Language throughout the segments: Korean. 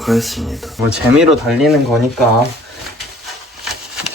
가보도록 하겠습니다. 뭐 재미로 달리는 거니까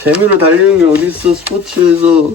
재미로 달리는 게 어딨어 스포츠에서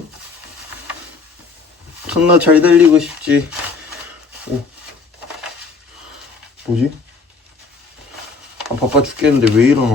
존나 잘 달리고 싶지. 오. 뭐지? 아 바빠 죽겠는데 왜 이러노?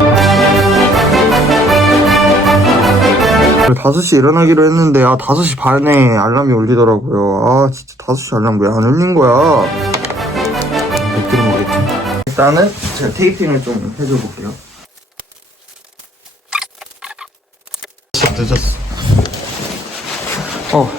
5시 일어나기로 했는데 아 5시 반에 알람이 울리더라고요 아 진짜 5시 알람 왜 안 울린 거야 일단은 제가 테이핑을 좀 해줘 볼게요. 늦었어. 어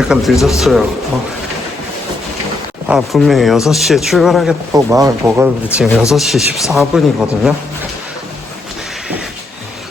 약간 늦었어요. 어. 아 분명히 6시에 출발하겠다고 마음을 먹었는데 지금 6시 14분이거든요.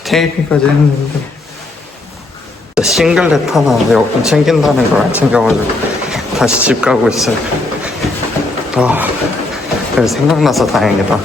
테이핑까지 했는데. 싱글렛 하나 여권 챙긴다는 걸안 챙겨가지고 다시 집 가고 있어요. 아, 그래 생각나서 다행이다.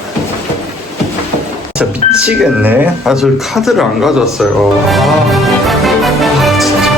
진짜 미치겠네. 아, 저 카드를 안 가져왔어요. 아, 아 진짜.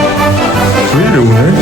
왜 이래 오늘?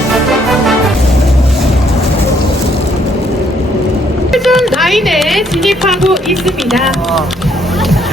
최종 라인에 진입하고 있습니다.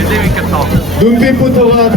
재밌겠다. 눈빛부터가.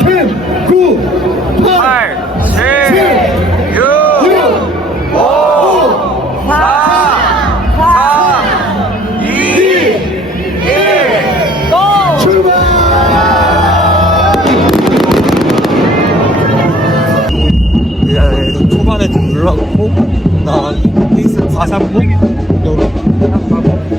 10, 9, 8, 8, 7,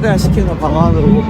최대한 시키는 방안으로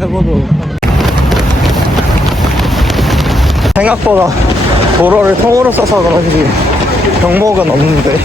해보도록 생각보다 도로를 통으로 써서 그런지 경목은 없는데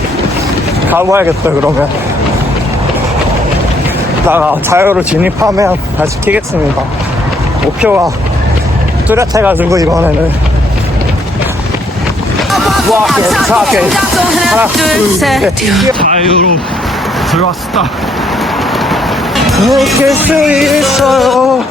가봐야겠다 그러면. 나가 자유로 진입하면 다시 키겠습니다. 목표가 뚜렷해가지고 이번에는. 와 괜찮게 하나 둘셋. 자유로 들어왔다 느낄 수 있어요.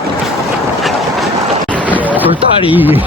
돌다리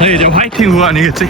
이제 화이팅 구간이겠지?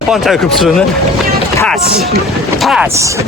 첫 번째 급수는 파스 파스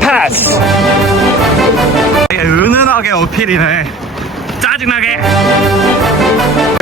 파스 되게 은은하게 어필이네. 짜증나게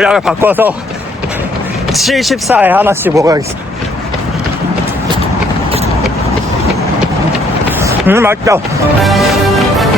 전략을 바꿔서 74에 하나씩 먹어야겠어. 음 맛있다.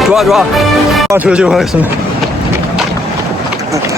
좋아 좋아. 아 조지고 가겠습니다.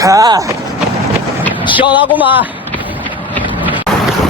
아. 시원하구만.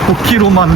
5km만.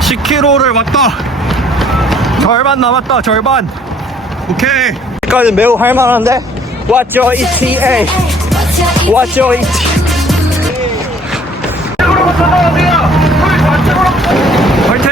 10km를 왔다. 절반 남았다 절반. 오케이 여기까지 매우 할만한데 What's your ETA? What's your ETA? 화이팅!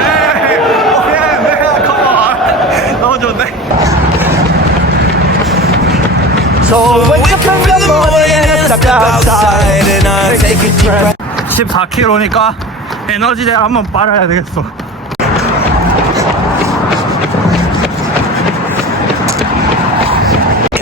네, 오케이, 네, 컴온. 너무 좋은데? So wake up in the morning and step outside and I take a deep breath 14km니까 에너지를 한번 빨아야 되겠어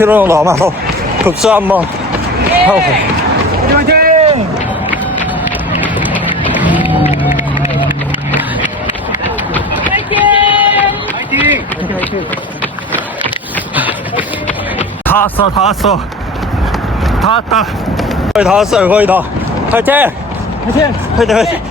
킬로 남아서 급수 한번 하고. 다 왔어 다 왔어. 다 왔다. 거의 다 왔어요 거의 다. 화이팅! 화이팅! 화이팅 화이팅.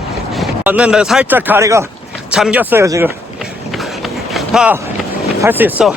왔는데 살짝 다리가 잠겼어요 지금. 아할 수 있어.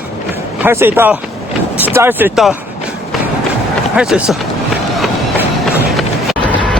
할 수 있다 진짜 할 수 있다. 할 수 있어.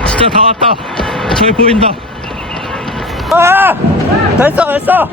진짜 다 왔다. 잘 보인다. 아! 됐어 됐어.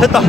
됐다.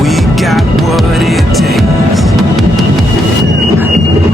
We got what it takes.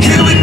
Here we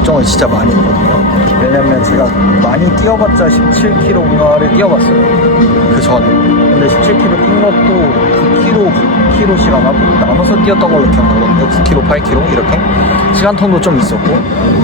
걱정을 진짜 많이 했거든요. 왜냐면 제가 많이 뛰어봤자 17km를 뛰어봤어요. 그 전에. 근데 17km 뛴 것도 9km, 9km 시간하고 나눠서 뛰었던 걸로 기억나거든요. 9km, 8km 이렇게. 시간통도 좀 있었고.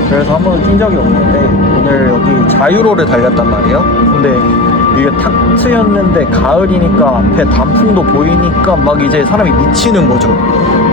그래서 한 번도 뛴 적이 없는데 오늘 여기 자유로를 달렸단 말이에요. 근데 이게 탁 트였는데 가을이니까 앞에 단풍도 보이니까 막 이제 사람이 미치는 거죠.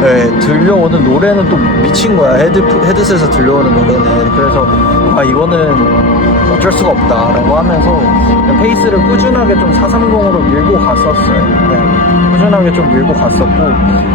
네, 들려오는 노래는 또 미친 거야. 헤드, 헤드셋에서 들려오는 노래는. 그래서, 아, 이거는 어쩔 수가 없다 라고 하면서 그냥 페이스를 꾸준하게 좀 430으로 밀고 갔었어요. 네, 꾸준하게 좀 밀고 갔었고,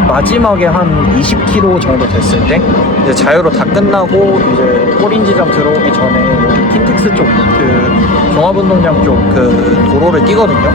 마지막에 한 20km 정도 됐을 때, 이제 자유로 다 끝나고, 이제 꼬린 지점 들어오기 전에 킨텍스 쪽, 그, 종합운동장 쪽 그 도로를 뛰거든요.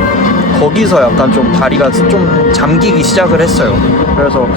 거기서 약간 좀 다리가 좀 잠기기 시작을 했어요. 그래서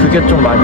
그게 좀 많이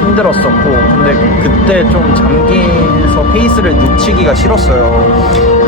힘들었었고, 근데 그때 좀 잠기서 페이스를 늦추기가 싫었어요.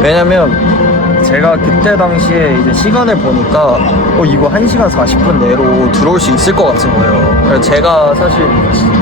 왜냐면 제가 그때 당시에 이제 시간을 보니까 어 이거 1시간 40분 내로 들어올 수 있을 것 같은 거예요. 제가 사실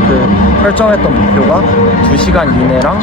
그 설정했던 목표가 2시간 이내랑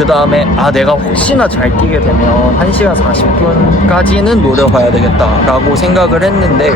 그 다음에 아 내가 혹시나 잘 뛰게 되면 1시간 40분까지는 노려봐야 되겠다 라고 생각을 했는데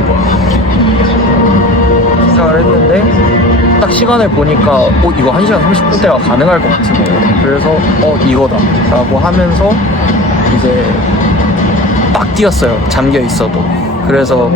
생각을 했는데 딱 시간을 보니까 어 이거 1시간 30분대가 가능할 것 같은 거예요. 그래서 어 이거다 라고 하면서 이제 막 뛰었어요. 잠겨 있어도. 그래서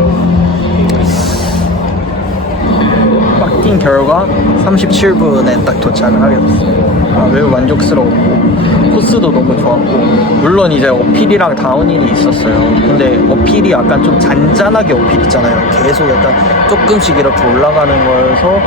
막 뛴 결과 37분에 딱 도착을 하게 됐어요. 아, 매우 만족스러웠고 코스도 너무 좋았고 물론 이제 어필이랑 다운힐이 있었어요. 근데 어필이 약간 좀 잔잔하게 어필 있잖아요. 계속 약간 조금씩 이렇게 올라가는 거여서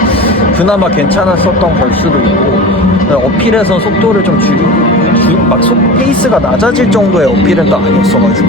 그나마 괜찮았었던 걸 수도 있고 어필에서 속도를 좀 줄이고 막속 페이스가 낮아질 정도의 어필은 또 아니었어가지고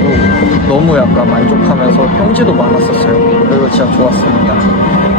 너무 약간 만족하면서 평지도 많았었어요. 그래서 진짜 좋았습니다.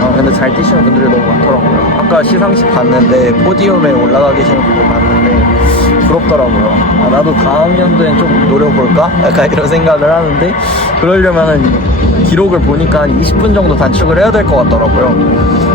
아, 근데 잘 뛰시는 분들이 너무 많더라고요. 아까 시상식 봤는데 포디움에 올라가 계시는 분들 봤는데 부럽더라고요. 아, 나도 다음 연도엔 좀 노려볼까? 약간 이런 생각을 하는데 그러려면은 기록을 보니까 한 20분 정도 단축을 해야 될 것 같더라고요.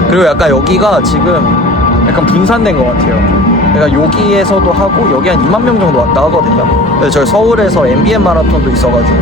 그리고 약간 여기가 지금 약간 분산된 것 같아요. 그러니까 여기에서도 하고 여기 한 2만 명 정도. 근데 저희 서울에서 MBN 마라톤도 있어가지고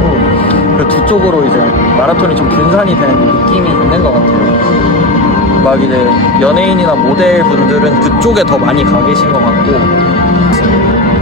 그 두 쪽으로 이제 마라톤이 좀 분산이 되는 느낌이 있는 것 같아요. 막 이제 연예인이나 모델 분들은 그쪽에 더 많이 가 계신 것 같고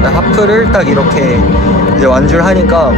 하프를 딱 이렇게 이제 완주를 하니까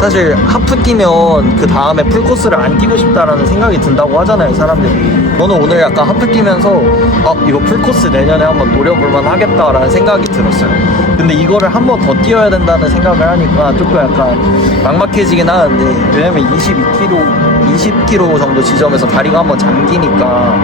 사실 하프 뛰면 그 다음에 풀코스를 안 뛰고 싶다라는 생각이 든다고 하잖아요 사람들이 저는 오늘 약간 하프 뛰면서 아 이거 풀코스 내년에 한번 노려볼만 하겠다라는 생각이 들었어요 근데 이거를 한번 더 뛰어야 된다는 생각을 하니까 조금 약간 막막해지긴 하는데 왜냐면 22km 20km 정도 지점에서 다리가 한번 잠기니까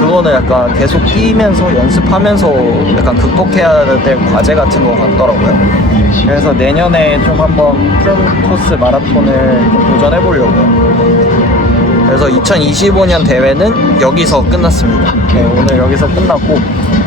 그거는 약간 계속 뛰면서 연습하면서 약간 극복해야 될 과제 같은 것 같더라고요. 그래서 내년에 좀 한번 풀 코스 마라톤을 좀 도전해 보려고요. 그래서 2025년 대회는 여기서 끝났습니다. 네, 오늘 여기서 끝났고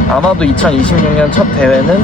아마도 2026년 첫 대회는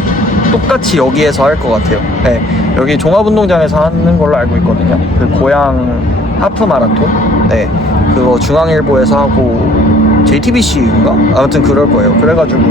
똑같이 여기에서 할 것 같아요. 네, 여기 종합운동장에서 하는 걸로 알고 있거든요. 그 고향 하프 마라톤. 네, 그거 중앙일보에서 하고 JTBC인가? 아무튼 그럴 거예요. 그래가지고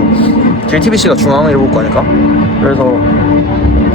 JTBC가 중앙일보 거니까. 그래서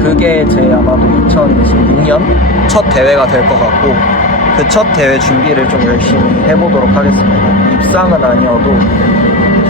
그게 제 아마도 2026년 첫 대회가 될 것 같고 그 첫 대회 준비를 좀 열심히 해보도록 하겠습니다. 입상은 아니어도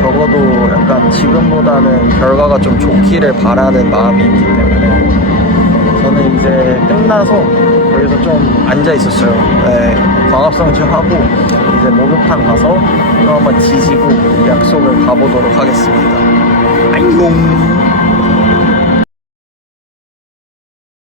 적어도 약간 지금보다는 결과가 좀 좋기를 바라는 마음이 있기 때문에 저는 이제 끝나서 여기서 좀 앉아 있었어요. 네, 광합성층 하고 이제 목욕탕 가서 또 한번 지지고 약속을 가보도록 하겠습니다. 안녕.